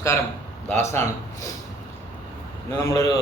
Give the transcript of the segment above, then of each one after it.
നമസ്കാരം. ദാസാണ്. ഇന്ന് നമ്മളൊരു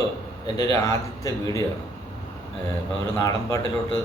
എന്റെ ഒരു ആദ്യത്തെ വീഡിയോ ആണ്. അപ്പോൾ ഒരു നാടൻ പാട്ടിലോട്ട്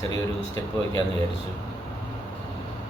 ചെറിയൊരു സ്റ്റെപ്പ് വയ്ക്കാമെന്ന് വിചാരിച്ചു.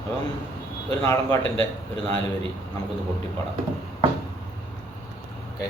അപ്പം ഒരു നാടൻ പാട്ടിന്റെ ഒരു നാല് വരി നമുക്കൊന്ന് പൊട്ടിപ്പാടാം. ഓക്കെ.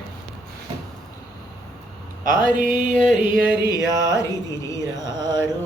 ആരി അരി അരി ആരി തിരിരാരോ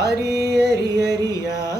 ആരി അരി അരി ആരി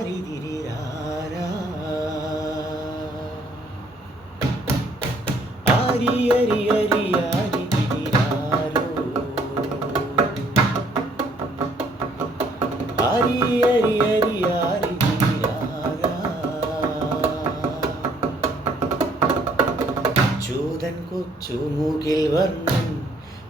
ചൂതൻ കൊച്ചു മൂകിൽ വർണൻ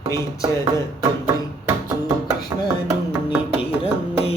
വീച്ചകത്തുമ്പിൽ കൊച്ചു കൃഷ്ണനുണ്ണി പിറന്നേ.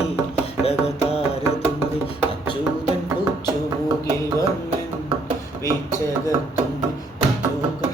രകതാരതുമ്പിൽ അച്ചൂതൻ കൊച്ചു മൂകിൽ വർണൻ വീച്ചകത്തുമ്പിൽ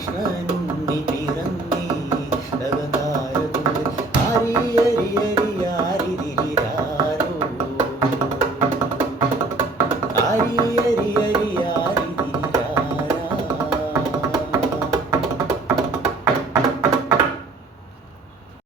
കൃഷ്ണനുണ്ണി പിറന്നീ ലവതാരത്തിൽ അരിയരിയ